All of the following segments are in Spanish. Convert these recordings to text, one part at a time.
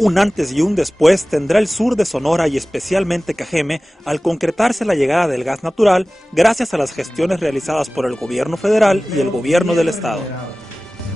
Un antes y un después tendrá el sur de Sonora y especialmente Cajeme al concretarse la llegada del gas natural gracias a las gestiones realizadas por el gobierno federal y el gobierno del estado.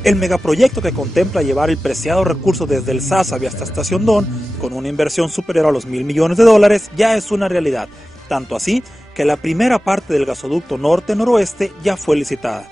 El megaproyecto que contempla llevar el preciado recurso desde el Sázabe hasta Estación Don, con una inversión superior a los mil millones de dólares, ya es una realidad, tanto así que la primera parte del gasoducto norte-noroeste ya fue licitada.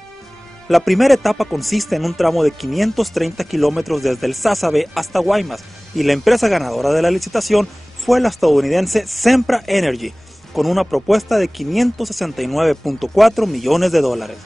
La primera etapa consiste en un tramo de 530 kilómetros desde el Sázabe hasta Guaymas, y la empresa ganadora de la licitación fue la estadounidense Sempra Energy, con una propuesta de 569.4 millones de dólares.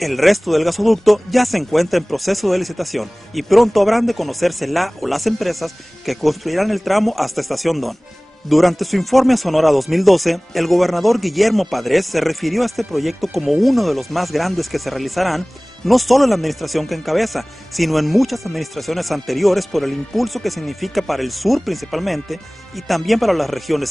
El resto del gasoducto ya se encuentra en proceso de licitación y pronto habrán de conocerse la o las empresas que construirán el tramo hasta Estación Don. Durante su informe a Sonora 2012, el gobernador Guillermo Padres se refirió a este proyecto como uno de los más grandes que se realizarán, no solo en la administración que encabeza, sino en muchas administraciones anteriores por el impulso que significa para el sur principalmente y también para las regiones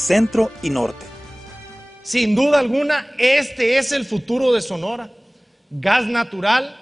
centro y norte. Sin duda alguna, este es el futuro de Sonora gas natural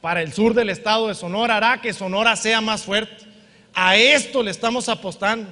para el sur del estado de Sonora hará que Sonora sea más fuerte. A esto le estamos apostando.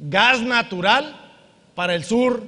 Gas natural para el sur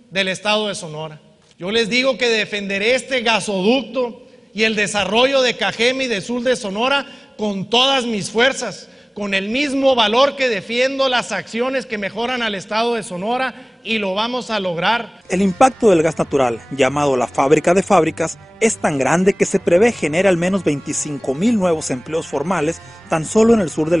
del estado de Sonora. Yo les digo que defenderé este gasoducto y el desarrollo de Cajeme y del sur de Sonora con todas mis fuerzas con el mismo valor que defiendo las acciones que mejoran al estado de Sonora y lo vamos a lograr. El impacto del gas natural, llamado la fábrica de fábricas, es tan grande que se prevé genera al menos 25 mil nuevos empleos formales tan solo en el sur del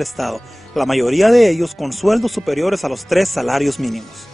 estado, la mayoría de ellos con sueldos superiores a los tres salarios mínimos.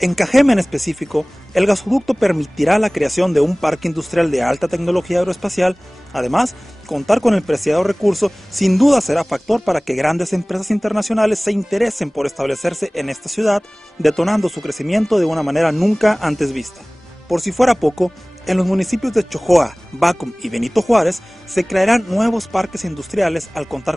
En Cajeme en específico, el gasoducto permitirá la creación de un parque industrial de alta tecnología aeroespacial. Además, contar con el preciado recurso sin duda será factor para que grandes empresas internacionales se interesen por establecerse en esta ciudad, detonando su crecimiento de una manera nunca antes vista. Por si fuera poco, en los municipios de Chojoa, Bacum y Benito Juárez se crearán nuevos parques industriales al contar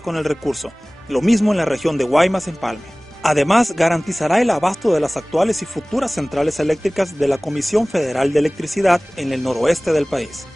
con el recurso, lo mismo en la región de Guaymas en Palme. Además, garantizará el abasto de las actuales y futuras centrales eléctricas de la Comisión Federal de Electricidad en el noroeste del país.